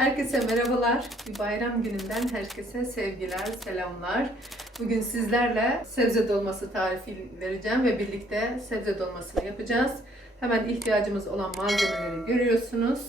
Herkese merhabalar. Bir bayram gününden herkese sevgiler, selamlar. Bugün sizlerle sebze dolması tarifi vereceğim ve birlikte sebze dolmasını yapacağız. Hemen ihtiyacımız olan malzemeleri görüyorsunuz.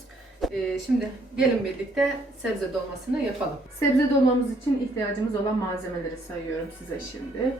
Ee, şimdi gelin birlikte sebze dolmasını yapalım. Sebze dolmamız için ihtiyacımız olan malzemeleri sayıyorum size şimdi.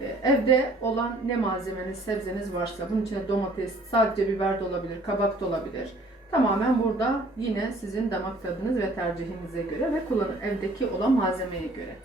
Ee, Evde olan ne malzemeniz, sebzeniz varsa, bunun içine domates, sadece biber de olabilir, kabak da olabilir. Tamamen burada yine sizin damak tadınız ve tercihinize göre ve kullanın evdeki olan malzemeye göre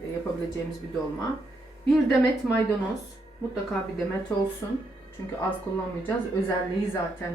e, yapabileceğimiz bir dolma. Bir demet maydanoz, mutlaka bir demet olsun. Çünkü az kullanmayacağız. Özelliği zaten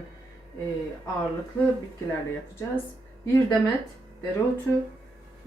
e, ağırlıklı bitkilerle yapacağız. Bir demet dereotu,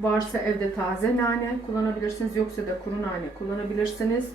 varsa evde taze nane kullanabilirsiniz. Yoksa da kuru nane kullanabilirsiniz.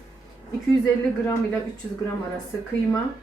250 gram ile 300 gram arası kıyma.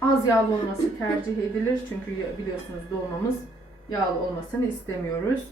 Az yağlı olması tercih edilir. Çünkü biliyorsunuz dolmamız yağlı olmasını istemiyoruz.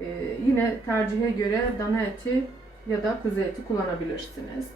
Ee, yine tercihe göre dana eti ya da kuzu eti kullanabilirsiniz.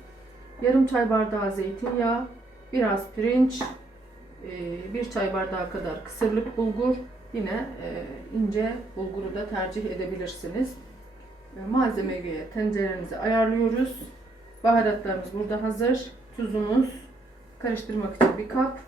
Yarım çay bardağı zeytinyağı, biraz pirinç, e, bir çay bardağı kadar kısırlık bulgur, yine e, ince bulguru da tercih edebilirsiniz. E, Malzemeye göre tenceremizi ayarlıyoruz. Baharatlarımız burada hazır. Tuzumuz, karıştırmak için bir kap,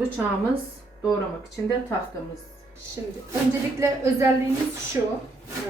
bıçağımız, doğramak için de tahtamız. Şimdi öncelikle özelliğimiz şu. e,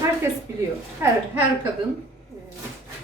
Herkes biliyor. Her her kadın e,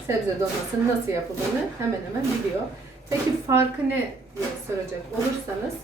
sebze dolmasının nasıl yapıldığını hemen hemen biliyor. Peki farkı ne diye soracak olursanız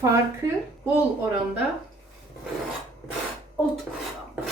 farkı bol oranda ot kullanmak.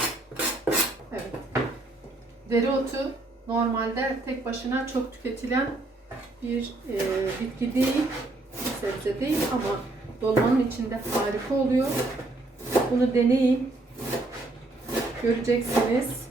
Evet. Dereotu normalde tek başına çok tüketilen bir e, bitki değil, bir sebze değil ama dolmanın içinde harika oluyor. Bunu deneyin. Göreceksiniz.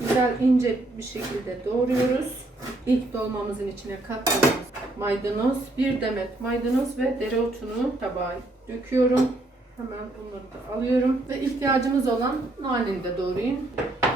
Güzel ince bir şekilde doğruyoruz. İlk dolmamızın içine kattığımız maydanoz, bir demet maydanoz ve dereotunu tabağa döküyorum. Hemen bunları da alıyorum. Ve ihtiyacımız olan naneni de doğrayın.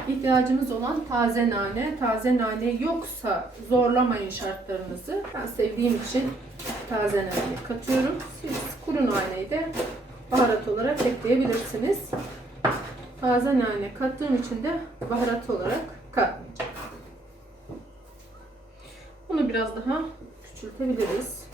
İhtiyacımız olan taze nane. Taze nane yoksa zorlamayın şartlarınızı. Ben sevdiğim için taze nane katıyorum. Siz kuru naneyi de baharat olarak ekleyebilirsiniz. Taze nane kattığım için de baharat olarak katmayacağım. Bunu biraz daha küçültebiliriz.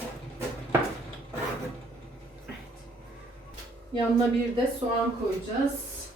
Yanına bir de soğan koyacağız.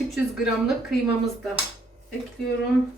300 gramlık kıymamızı da ekliyorum.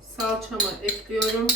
Salçamı ekliyorum.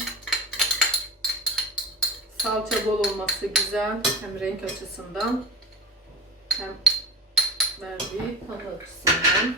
Salça bol olması güzel. Hem renk açısından hem verdiği tadı açısından.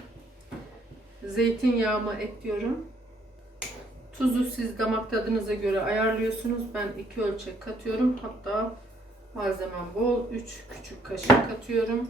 Zeytinyağımı ekliyorum. Tuzu siz damak tadınıza göre ayarlıyorsunuz. Ben iki ölçek katıyorum. Hatta malzemem bol. 3 küçük kaşık katıyorum.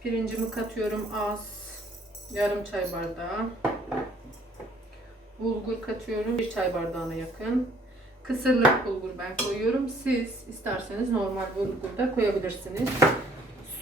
Pirincimi katıyorum az. Yarım çay bardağı. Bulgur katıyorum. Bir çay bardağına yakın. Kısırlık bulgur ben koyuyorum. Siz isterseniz normal bulgur da koyabilirsiniz.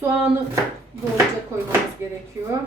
Soğanı bolca koymanız gerekiyor.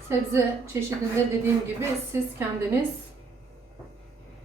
Sebze çeşidinde dediğim gibi siz kendiniz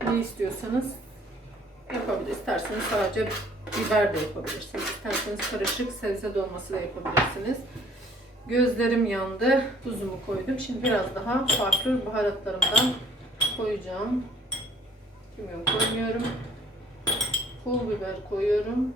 ne istiyorsanız yapabilirsiniz. İsterseniz sadece biber de yapabilirsiniz. İsterseniz karışık sebze dolması da yapabilirsiniz. Gözlerim yandı. Tuzumu koydum. Şimdi biraz daha farklı baharatlarımdan koyacağım. Kimyon koymuyorum. Pul biber koyuyorum.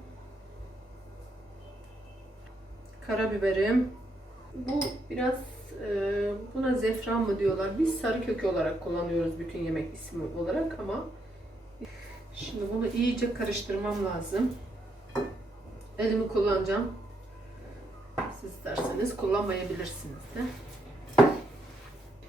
Karabiberim. Bu biraz e, buna zefran mı diyorlar. Biz sarı kökü olarak kullanıyoruz bütün yemek ismi olarak ama şimdi bunu iyice karıştırmam lazım. Elimi kullanacağım. Siz isterseniz kullanmayabilirsiniz de.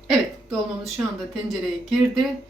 Evet, dolmamız şu anda tencereye girdi.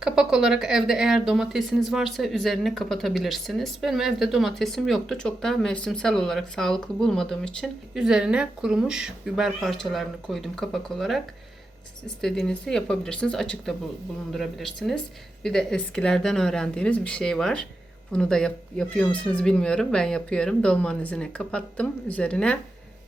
Kapak olarak evde eğer domatesiniz varsa üzerine kapatabilirsiniz. Benim evde domatesim yoktu. Çok daha mevsimsel olarak sağlıklı bulmadığım için üzerine kurumuş biber parçalarını koydum kapak olarak. Siz istediğinizi yapabilirsiniz. Açıkta bu- bulundurabilirsiniz. Bir de eskilerden öğrendiğimiz bir şey var. Bunu da yap- yapıyor musunuz bilmiyorum. Ben yapıyorum. Dolmanın üzerine kapattım. Üzerine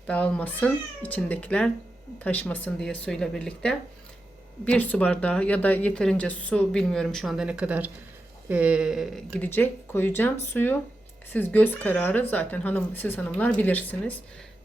dağılmasın, içindekiler taşmasın diye suyla birlikte. Bir su bardağı ya da yeterince su bilmiyorum şu anda ne kadar e, gidecek koyacağım suyu. Siz göz kararı zaten hanım siz hanımlar bilirsiniz.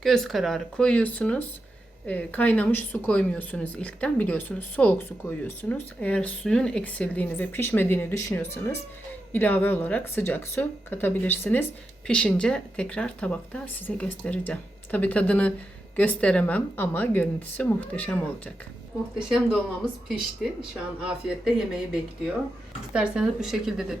Göz kararı koyuyorsunuz. E, kaynamış su koymuyorsunuz ilkten biliyorsunuz. Soğuk su koyuyorsunuz. Eğer suyun eksildiğini ve pişmediğini düşünüyorsanız ilave olarak sıcak su katabilirsiniz. Pişince tekrar tabakta size göstereceğim. Tabi tadını gösteremem ama görüntüsü muhteşem olacak. Muhteşem dolmamız pişti. Şu an afiyette yemeği bekliyor. İsterseniz bu şekilde de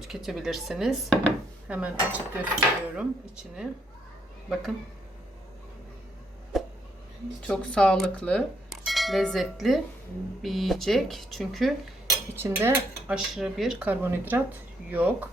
tüketebilirsiniz. Hemen açıp gösteriyorum içini. Bakın. Çok sağlıklı, lezzetli bir yiyecek. Çünkü içinde aşırı bir karbonhidrat yok.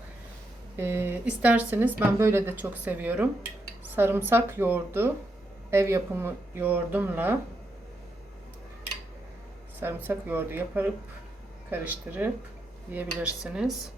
Ee, isterseniz ben böyle de çok seviyorum. Sarımsak yoğurdu, ev yapımı yoğurdumla sarımsak yoğurdu yaparıp karıştırıp yiyebilirsiniz.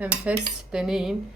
Enfes deneyin.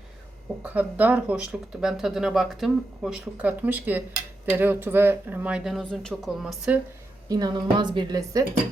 O kadar hoşluktu. Ben tadına baktım. Hoşluk katmış ki dereotu ve maydanozun çok olması inanılmaz bir lezzet.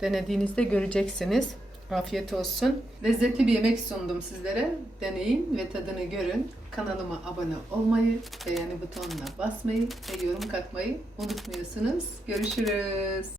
Denediğinizde göreceksiniz. Afiyet olsun. Lezzetli bir yemek sundum sizlere. Deneyin ve tadını görün. Kanalıma abone olmayı, beğeni butonuna basmayı ve yorum katmayı unutmuyorsunuz. Görüşürüz.